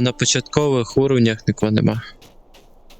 на початкових уровнях нікого нема.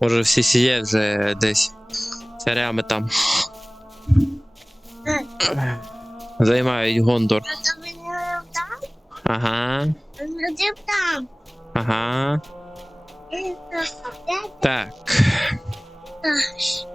Може всі сіє вже десь царями там. Займають Гондор. Ага. Ага. Опять Так. наш.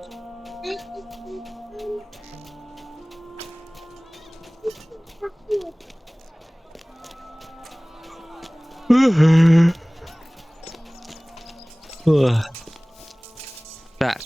Так.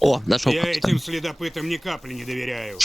О, нашел Я капитан. этим следопытам ни капли не доверяю.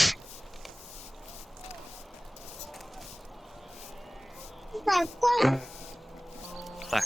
Так.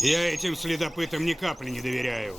Я этим следопытам ни капли не доверяю.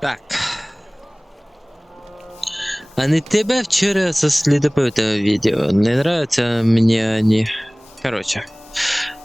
Так. А не тебе вчора со слідопитом відео. Не нравится мне они. Короче.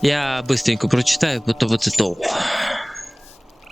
Я быстренько прочитаю, бо вот это.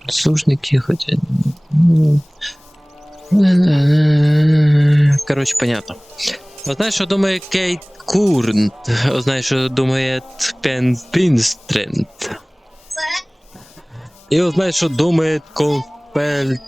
Служники хотя. Короче, понятно. Вот знаєш, що думає Кейт Курнт? От Знаєш, що думає Пен Пінстрент? І от знаєш, що думає Компельт...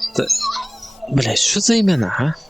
Блять, що за імена, а?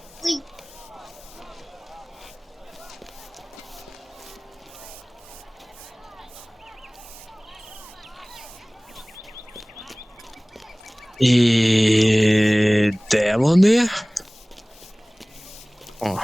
І де вони? О,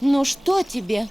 Ну что тебе?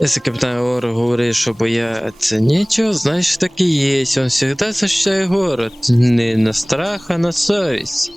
Если капитан Гор говорит, что бояться нечего, значит так и есть. Он всегда защищает город. Не на страх, а на совесть.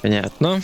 Понятно.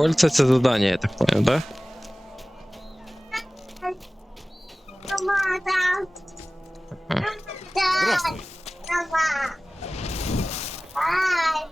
Кольца это задание, я так понял, да? Мама, там. Да. Здравствуй. Мама. Ай.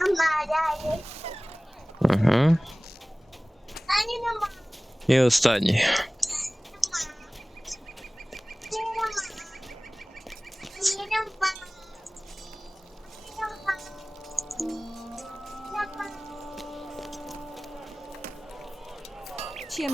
Мама, дай. Ага. Ай, мама. І останній.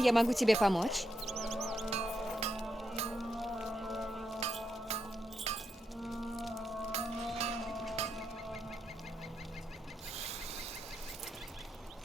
Я могу тебе помочь?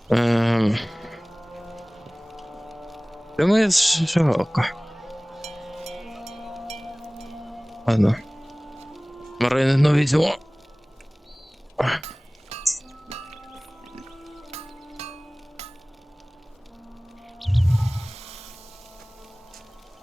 Ем... Це моя широка. Ладно. Марину візьму.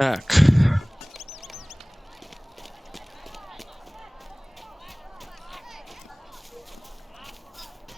Так.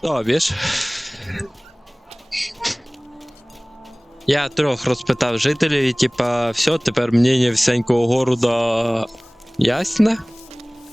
Тобі ж. Я трьох розпитав жителів, і типа, все, тепер мнення всенького города ясне?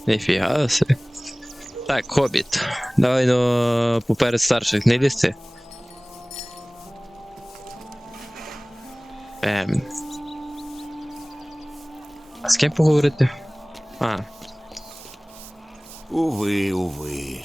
Ніфіга собі. Так, хобіт. Давай ну поперед старших не лізти. Ем. А з ким поговорити? А, Увы, увы.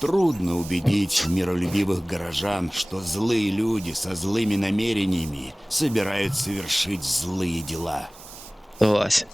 Трудно убедить миролюбивых горожан, что злые люди со злыми намерениями собирают совершить злые дела. Согласен.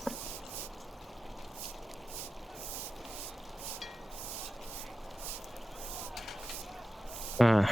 А,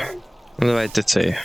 ну давайте цей.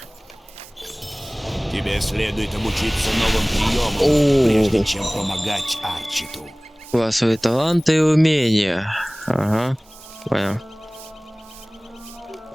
Тебе следует обучиться новым приемам, прежде чем помогать Арчиту. Классовые таланты и умения. Ага. Понял.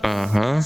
Ага.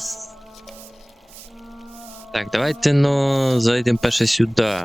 Так, давайте, ну, зайдемо перше сюди.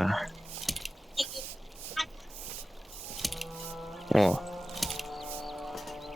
О.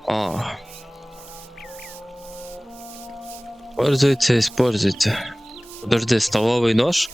О. Пользується, использується. Подожди, столовий нож?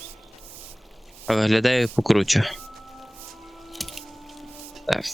А виглядає покруче. Так.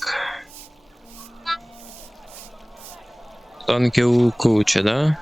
У куча, да?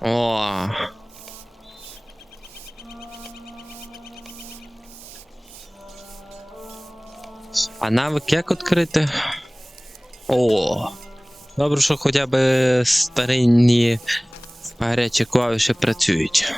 О. А навик як відкрити? О. Добре, що хоча б старинні гарячі клавіші працюють.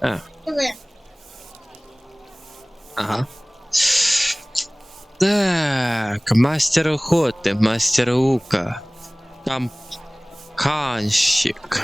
А, ага. Так, мастер охоти, мастер лука. Там канщик.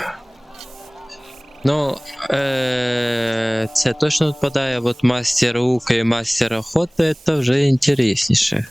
Ну, е- це точно відпадає, от мастер лука і мастер охоти, це вже інтересніше.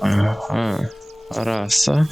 Ага. Раса.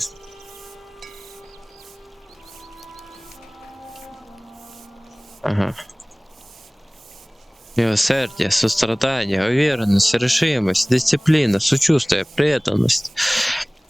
Ага. Милосердие, сострадание, уверенность, решимость, дисциплина, сочувствие, преданность,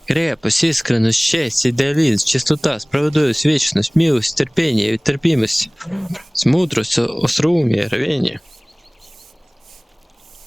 Крепость, искренность, честь, идеализм, чистота, справедливость, вечность, милость, терпение, терпимость, мудрость, остроумие, рвение.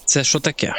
Це що таке?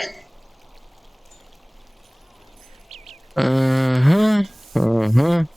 Ага, ага.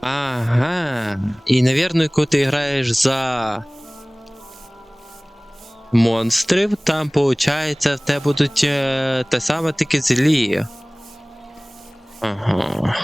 Ага. І, наверное, коли ти граєш за монстрів, там, виходить, в тебе будуть е, те саме таки злі. Ага.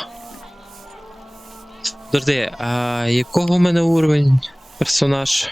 Подожди, а якого в мене уровень персонаж?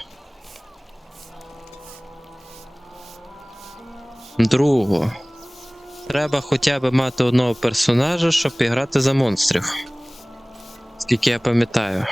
Другого. Треба хоча б мати одного персонажа, щоб грати за монстрів. Скільки я пам'ятаю.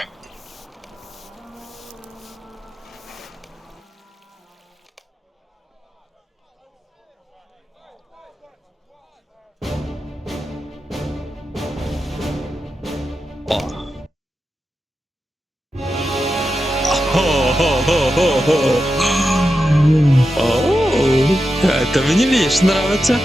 Это мне вещь нравится.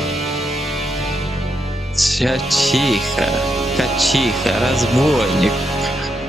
Чачиха, качиха, разбойник,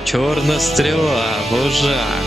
черная стрела, вожак,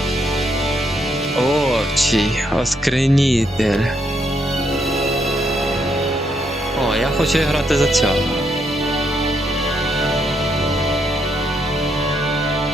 овчий, оскренитель. О, я хочу грати за цього.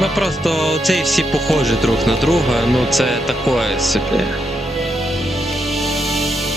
Ну просто ці всі похожі друг на друга, ну це такое собі.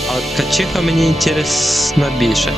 А качиха мені інтересна більше.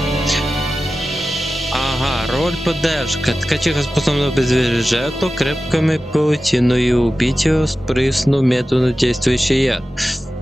Ага, роль поддержка. Ткачиха способна обезвредить жертву крепкими паутиною убить его с прысну медленно действующий яд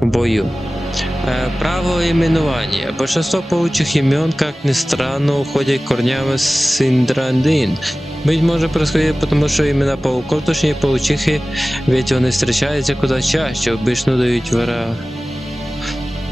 в бою. Э, право именования. Большинство паучих имен, как ни странно, уходят корнями с Индрандин. Быть может происходит потому, что имена пауков, точнее паучихи, ведь вони встречаються куда чаще, обычно дають вера.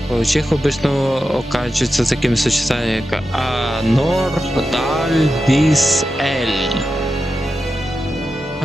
Паучих обично оканчується таким сочетанням, як Анор, Даль, Біс, Ель.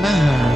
А.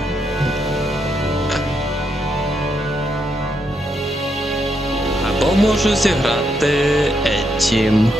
Або можу зіграти Етім.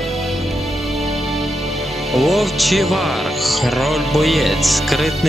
Вовчий варх, роль боєць,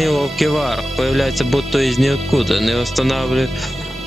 вовчий варх, появляется будто из ниоткуда, не останавливая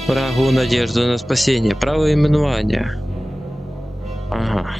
врагу надежду на спасение. Право именования. Ага.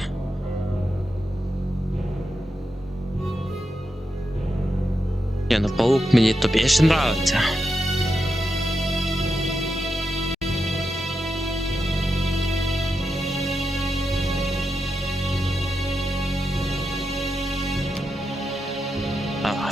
Не, ну паук мені то більше нравиться.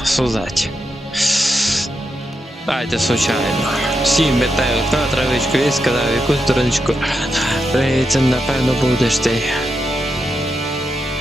Сузать. Дайте случайно. Всім вітаю травичку і сказав яку стороночку. Це напевно будеш ти.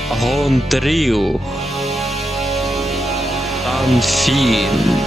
Гонтріу. Анфін.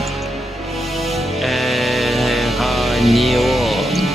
Еганіон.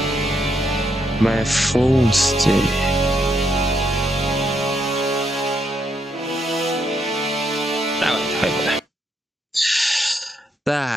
Мефусті.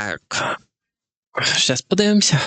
Так. Зараз подивимося.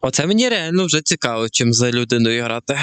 Оце мені реально вже цікаво, чим за людиною грати.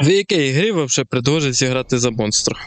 В якій грі вообще предложить зіграти за монстра?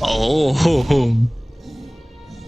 Ого.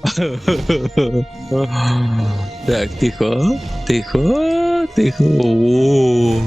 Так, тихо, тихо, тихо. О.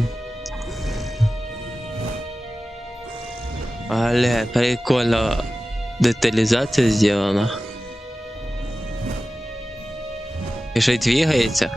Але прикольно деталізація зроблена. І ще й двигається.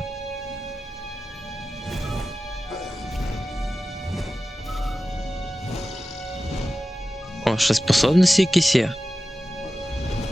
О, ще способності якісь є.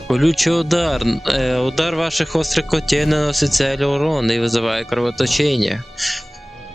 Колючий удар. Е, удар ваших острых котей наносит цель урон и вызывает кровоточение.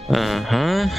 Ага.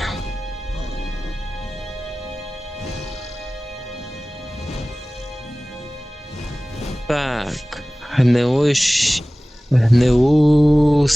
Так. Гнилущ... Гнилусний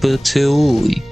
поцілуй.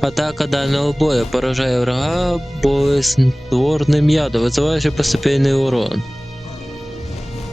Атака дальнього бою поражає врага болеснотворним ядом, визиваючи поступільний урон.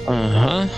Ага.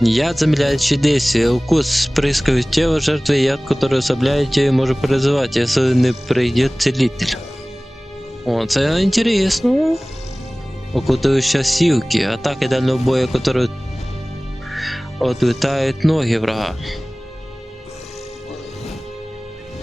Яд замедляющий действие. Укус спрыскивает тело жертвы, яд, который ослабляет ее, может парализовать, если не прийдет целитель. О, це інтересно. Окутуюча сілки. Атаки дальнього бою, которые отлетают ноги врага.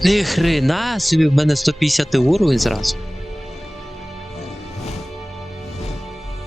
Ни хрена собі, в мене 150 уровень зразу.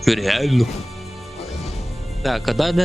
Реально. Так, а далі,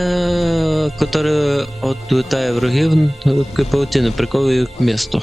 который отлетає врагів, к паутину, приковує к месту.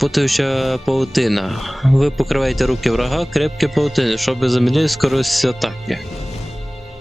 Путаюча паутина. Ви покриваєте руки врага крепкі паутини, щоб замінити скорость атаки.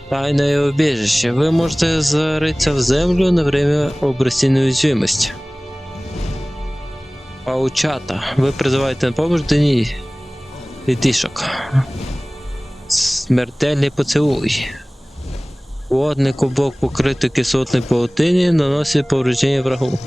Тайне убежище. Ви можете заритися в землю на время обрасти неуязвимости. Паучата. Ви призиваєте на помощь Дені літишок. Смертельний поцілуй. Водний кубок покритий кислотною паутині наносить повреждення врагу.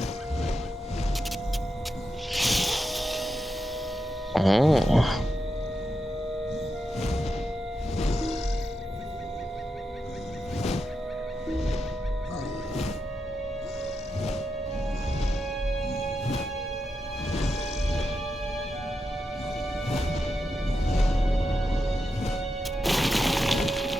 О.